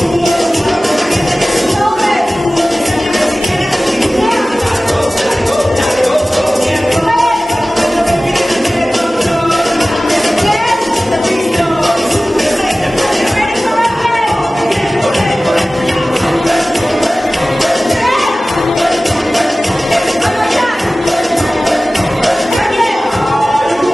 Yeah.